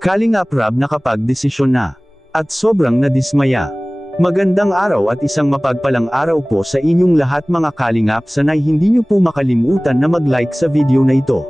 Kalingap Rab nakapag-desisyon na. At sobrang nadismaya. Magandang araw at isang mapagpalang araw po sa inyong lahat mga kalingap sanay hindi nyo po makalimutan na mag-like sa video na ito.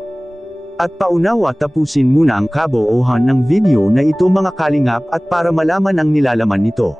At paunawa tapusin muna ang kaboohan ng video na ito mga kalingap at para malaman ang nilalaman nito.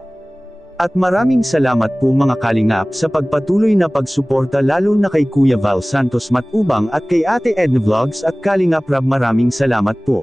At maraming salamat po mga kalingap sa pagpatuloy na pagsuporta lalo na kay Kuya Val Santos Matubang at kay Ate Edna Vlogs at Kalingap Rab maraming salamat po.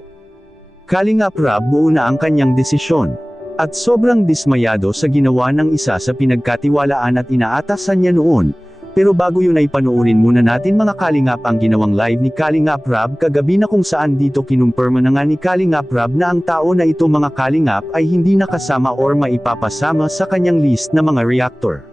Kalingap Rab buo na ang kanyang desisyon. At sobrang dismayado sa ginawa ng isa sa pinagkatiwalaan at inaatasan niya noon. Pero bago yun ay panoorin muna natin mga Kalingap ang ginawang live ni Kalingap Rab kagabi na kung saan dito kinumpirma na nga ni Kalingap Rab na ang tao na ito mga Kalingap ay hindi nakasama or maipapasama sa kanyang list na mga reactor.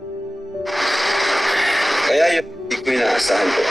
Kaya yun, hindi ko inaasahan po.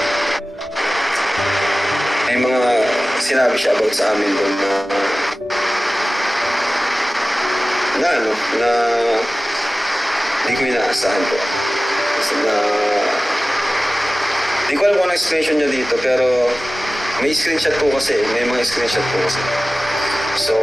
May mga sinabi siya about sa amin doon na na ano, na hindi ko inaasahan po. Kasi na hindi ko alam kung ano explanation niya dito, pero may screenshot po kasi, may mga screenshot po kasi. So,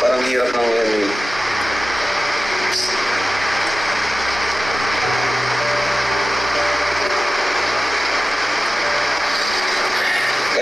parang hirap ng ano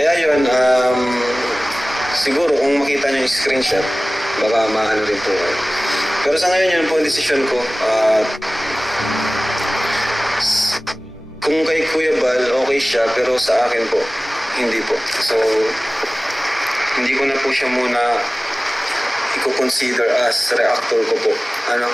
Kaya yun, um, siguro kung makita niyo yung screenshot, baka maano rin po. Pero sa ngayon, yun po ang decision ko. S- kung kay Kuya Bal, okay siya, pero sa akin po, hindi po. So, hindi ko na po siya muna i-consider as reactor ko po. Ano?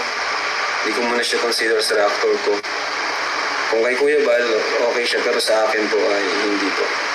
Hindi ko muna siya consider as reactor ko. Kung kay Kuya Bal, okay siya, pero sa akin po ay hindi po.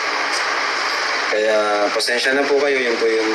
Kaya pasensya na po kayo, yun po yung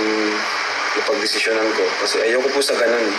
napagdesisyonan ko. Kasi ayoko po sa ganun.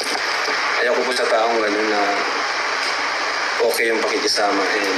Ayoko po sa taong ganun na okay yung pakikisama and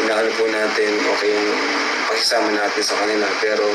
inaano po natin, okay yung pakisama natin sa kanila. Pero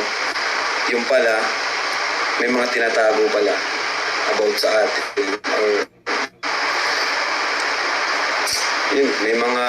yung pala, may mga tinatago pala about sa atin. Or yun, may mga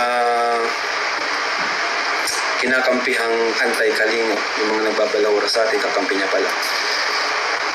kinakampihang kantay kalinga, yung mga nagbabalawra sa atin, kakampi niya pala.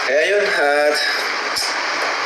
Kaya yun, at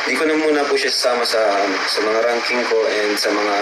hindi ko na muna po siya sasama sa, ano, sa mga ranking ko and sa mga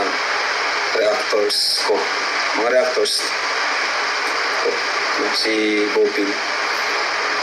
reactors ko. Mga reactors ko, no, si Bopin.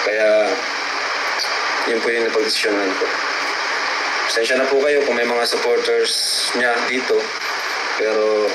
Kaya, yun po yung napagdesisyonan ko. Pasensya na po kayo kung may mga supporters niya dito. Pero,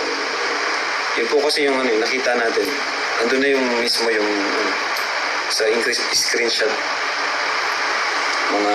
yun po kasi yung ano, nakita natin. Andun na yung mismo yung ano, sa increase screenshot mga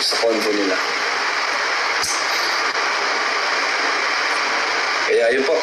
sa convo nila. Kaya yun po.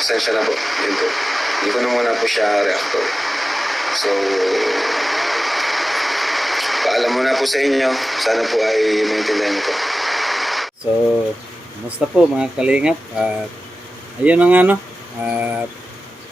Pasensya na po. Yun po. Hindi ko na po siya reactor. So, paalam muna po sa inyo. Sana po ay maintindihan niyo po. So, kumusta po mga kalingap? At ayun na nga no. At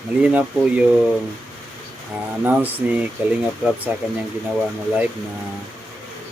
malinaw po yung ah, announce ni Kalingap Rap sa kanyang ginawa na live na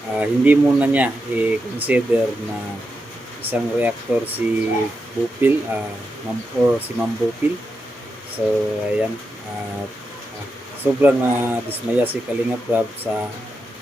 ah, hindi muna niya i-consider na isang reactor si Bupil Ma'am or si Ma'am Bupil. So, ayan. At ah, sobrang na dismaya si Kalingap Rap sa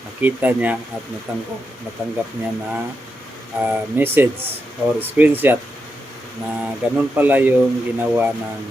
nakita niya at natanggap, natanggap niya na ah, message or screenshot na ganun pala yung ginawa ng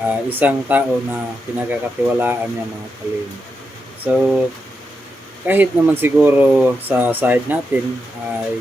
ah, isang tao na pinagkakatiwalaan niya mga kalim. So, kahit naman siguro sa side natin ay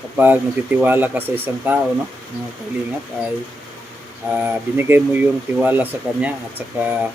kapag nagtitiwala ka sa isang tao, no, mga kalingap, ay ah, binigay mo yung tiwala sa kanya at saka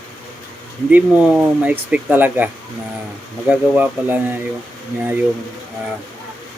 hindi mo ma-expect talaga na magagawa pala niya yung, niya yung ah,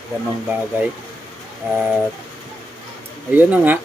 ganong bagay. At ayun na nga,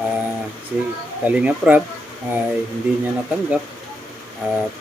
ah, si Kalinga Prab ay hindi niya natanggap. At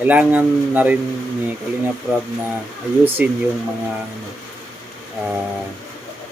kailangan na rin ni Kalinga Prab na ayusin yung mga ano, ah,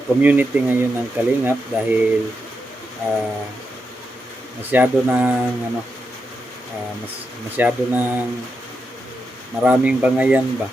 community ngayon ng Kalingap dahil ah, masyado ng ano ah, mas, masyado ng maraming bangayan ba.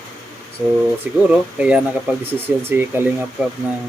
So siguro kaya nakapag-desisyon si Kalinga Prab ng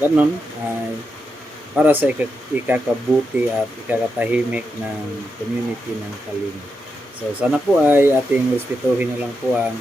ganun ay para sa ika- ikakabuti at ikakatahimik ng community ng Kalinga. So sana po ay ating respetuhin na lang po ang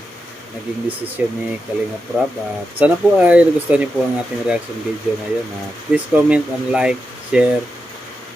naging desisyon ni Kalinga Prab. At sana po ay nagustuhan niyo po ang ating reaction video ngayon. At please comment and like, share,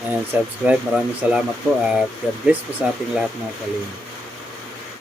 and subscribe. Maraming salamat po at God bless po sa ating lahat mga Kalinga.